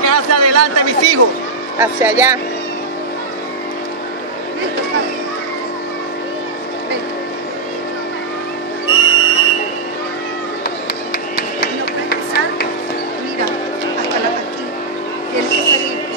que hacia adelante, mis hijos. Hacia allá.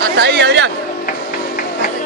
Hasta ahí, Adrián.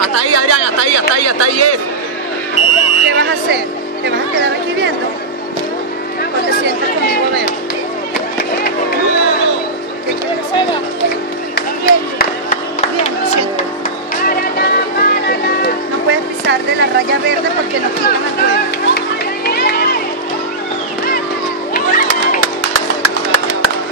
Hasta ahí, Adrián, hasta ahí, hasta ahí, hasta ahí es. ¿Qué vas a hacer? ¿Te vas a quedar aquí viendo?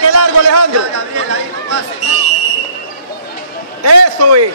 Saque largo, Alejandro. Eso es.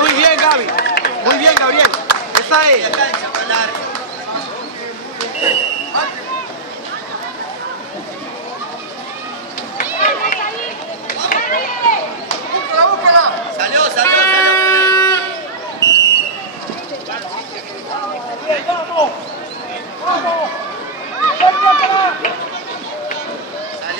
Muy bien, Gaby. Muy bien, Gabriel. Esa es.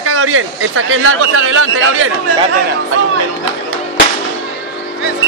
Saca a Gabriel. El saque es largo hacia adelante, Gabriel.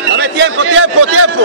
Dame tiempo, tiempo, tiempo.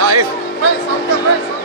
Ah, eso.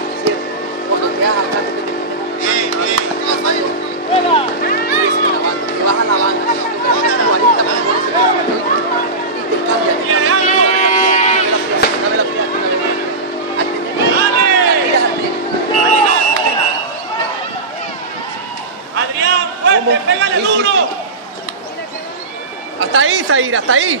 Hasta ahí.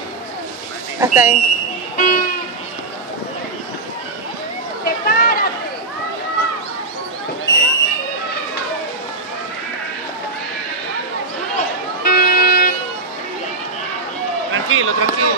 Hasta ahí. Tranquilo, tranquilo.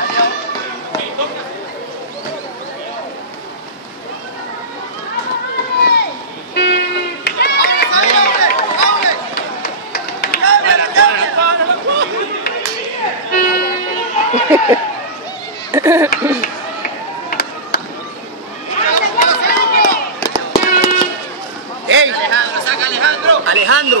¡Ey! Alejandro, saca Alejandro. Alejandro.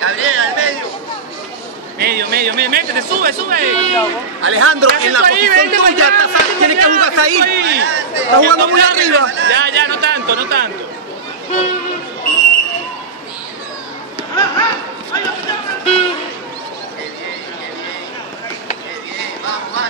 Gabriel, al medio. Medio, medio, medio, métete, sube, sube. Alejandro, en la ahí, posición tuya, estás- tienes que jugar ahí. siento ahí. Está jugando muy arriba. Ya, ya, no tanto, no tanto.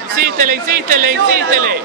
Insístele, insístele, insístele.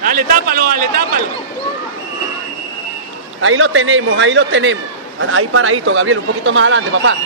Dale, tápalo, dale, tápalo. Ahí lo tenemos, ahí lo tenemos. Ahí paradito, Gabriel, un poquito más adelante, papá.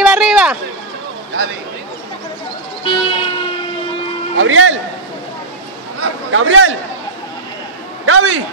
Arriba, arriba. Gabriel. Gabriel. Gaby.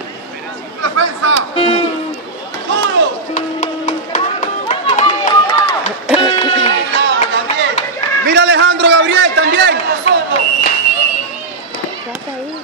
Mira Alejandro, Gabriel también.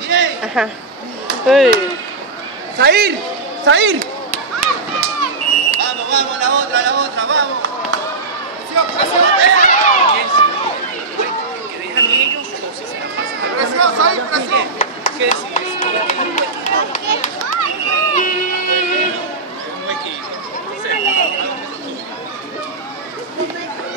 Bien. Ajá. Uy. Zair, Zair. Vamos, vamos, la otra, la otra, vamos.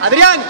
Adrián,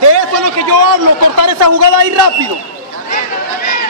de eso es lo que yo hablo, cortar esa jugada ahí rápido. En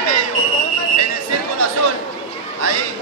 medio, en el círculo azul. Ahí, Oscar. Oscar, baja, baja, baja. Baje, baje.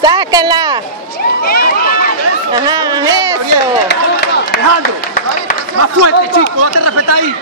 Sáquenla. Ajá, eso. Alejandro, más fuerte, chico, date a respetar ahí.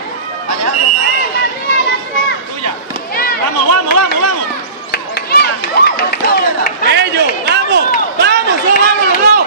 Tuya. Vamos, vamos, vamos, vamos. Ellos, vamos, vamos, son vamos los dos.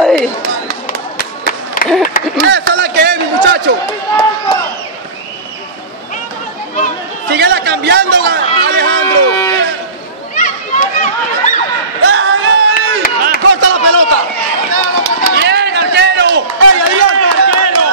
Ay. Esa es la que es, mi muchacho. Síguela cambiando, Ga- Alejandro. ¡Ey, ey! ¡Corta la pelota! Bien, arquero. ¡Ey, Adrián! Arquero.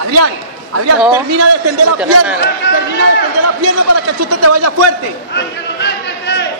Adrián, Adrián, No. Termina de extender la pierna. Termina de extender la pierna para que el chute te vaya fuerte.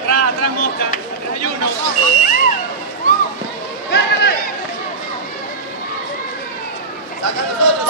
Atrás, atrás, mosca. Atrás hay uno.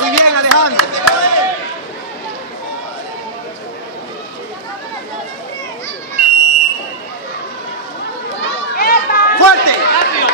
Muy bien, Alejandro. ¡Fuerte! Rápido.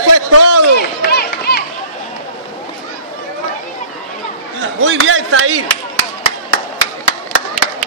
¡Eso es todo! Muy bien, Zahir.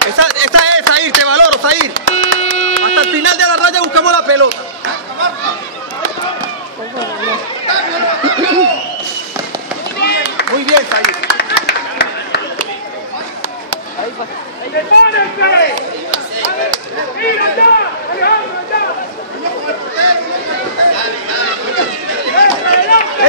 Esa, esa es, Zahir, te valoro, Zahir. Hasta el final de la raya buscamos la pelota. Muy bien, Zahir.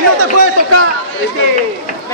No te puede tocar,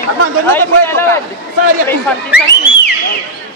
Armando, no te puede tocar. Esa área es tuya.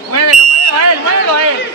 Muévelo, muévelo a él, muévelo a él.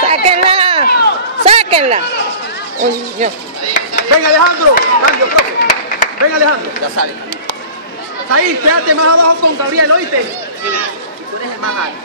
Sáquenla. Sáquenla. Uy, Dios. Ven Alejandro, cambio, profe. Ven Alejandro. Ya sale. Zahir, quédate más abajo con Gabriel, ¿oíste? Si tú eres el más alto,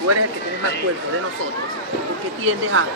tú eres el que tienes más cuerpo de nosotros, porque tiendes a...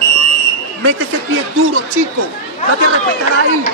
Mete ese pie duro, chico. Date a respetar ahí.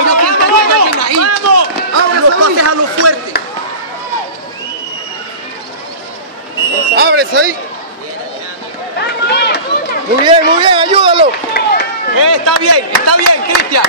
Ellos sientan que hay alguien ahí. ¡Vamos! Ahora los pases a lo fuerte. Ábrese ahí. Muy bien, muy bien, ayúdalo. Eh, está bien, está bien, Cristian.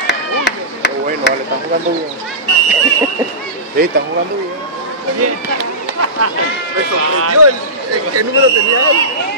Qué bueno, vale, están jugando bien. Sí, están jugando bien. Me sorprendió el, número tenía él.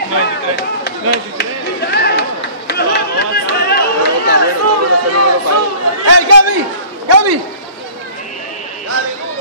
93. 93. ¡Ey, Gaby! ¡Gaby!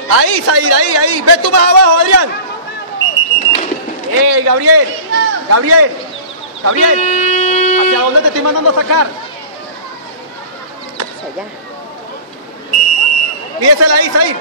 Ahí, Zair, ahí, ahí. Ve tú más abajo, Adrián. ¡Ey, Gabriel! ¡Gabriel! ¡Gabriel! ¿Hacia dónde te estoy mandando a sacar? Hacia allá. Pídesela ahí, Zair.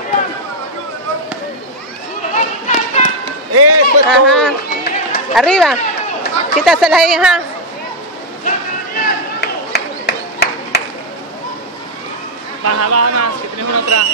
Eso es Ajá. todo. Arriba. Quítasela ahí, ajá. Baja, baja más, que tienes uno atrás.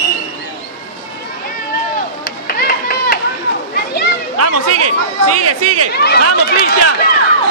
Vamos, sigue, sigue, sigue. Vamos, Cristian.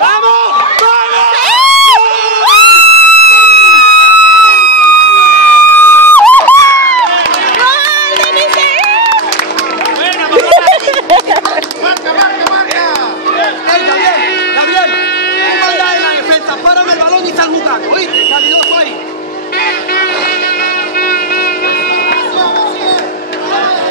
Vamos, vamos.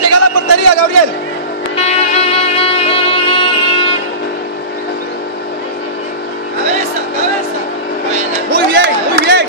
Llega a la portería, Gabriel. Cabeza, cabeza. Muy bien, muy bien.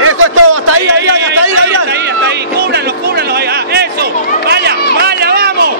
Eso es todo, hasta ahí, Ahí, Adrián, hasta ahí, hasta ahí, hasta ahí, hasta ahí. Cúbranlo, cúbranlo ahí. Ah, eso. Vaya, vaya, vamos.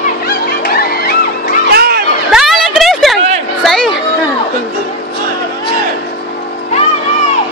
¡Vamos! ¡Dale, Cristian! Ahí.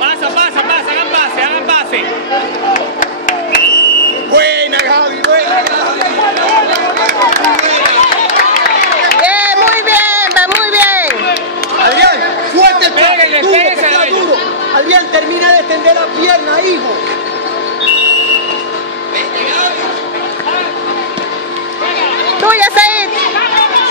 Pasa, pasa, pasa, hagan pase, hagan pase.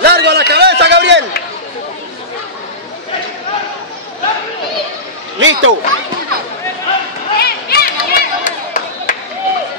Largo a la cabeza, Gabriel. Listo.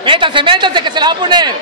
Métanse, métanse que se la va a poner.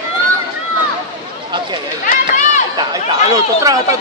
Ahí está, al otro, atrás, atrás.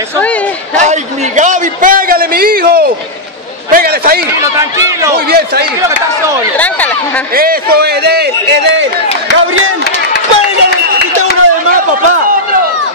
Eso. ¡Ay, mi Gaby, pégale, mi hijo! ¡Pégale, Saí! Tranquilo, tranquilo. Muy bien, Saí. Tranquilo que estás solo. Tráncala. Eso es de él, es de él. Gabriel, pégale, necesité uno de más, papá.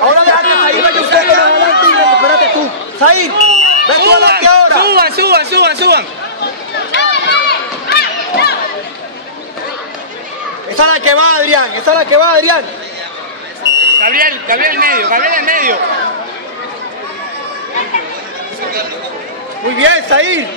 Ahora déjate que Saí vaya poco más adelante y recupérate tú. Saí, ve tú adelante ahora. Suban, suban, suban, suban. Esa es la que va, Adrián. Esa es la que va, Adrián. Gabriel, Gabriel en medio, Gabriel en medio. Muy bien, Saí.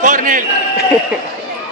Cornel.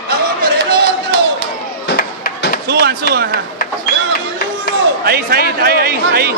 ¡Vamos por el otro! Suban, suban, ajá. Ahí, Said, ahí, ahí, ahí.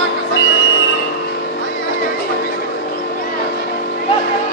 Bien,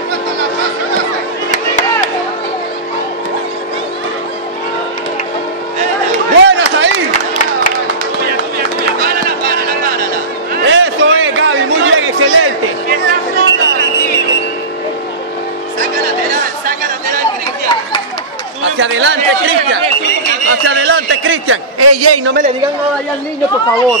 Cristian. Ey, ey, no me le digan nada allá al niño, por favor.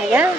Allá.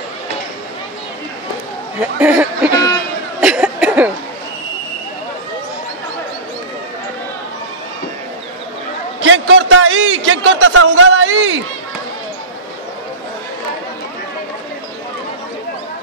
¿Quién corta ahí? ¿Quién corta esa jugada ahí?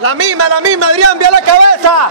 La misma, la misma, Adrián, a la cabeza.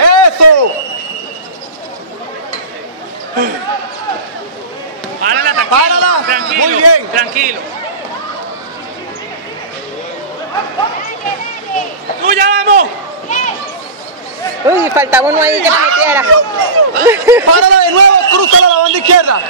Eso. Párala, tranquilo. Párala. Tranquilo. Muy bien. Tranquilo. ¡Tuya, vamos! Uy, faltaba uno ahí que la metiera. Párala de nuevo, crúzala a la banda izquierda.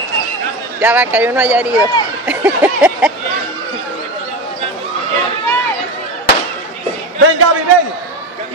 Ya va, que hay uno allá herido. Ven, Gaby, ven.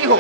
Hijo.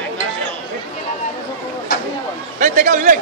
Vente, Gaby, ven.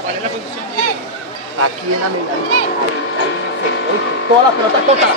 Aquí en la mitad. Todas las pelotas cortas.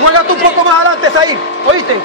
Juega tú un poco más adelante, ahí. ¿Oíste?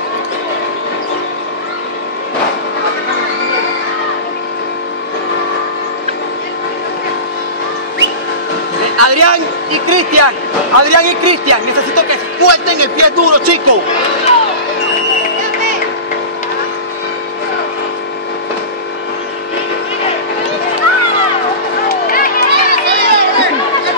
Adrián y Cristian, Adrián y Cristian, necesito que suelten el pie duro, chicos.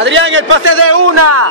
Adrián, el pase de una.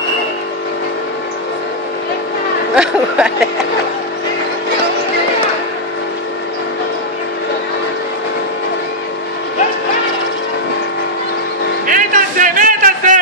¡Métanse, métanse!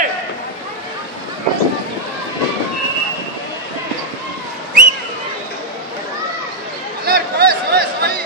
Eso, eso, ahí.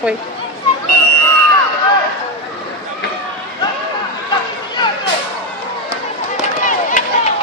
Fue.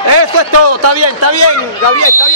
Eso es todo, está bien, está bien, Gabriel, está.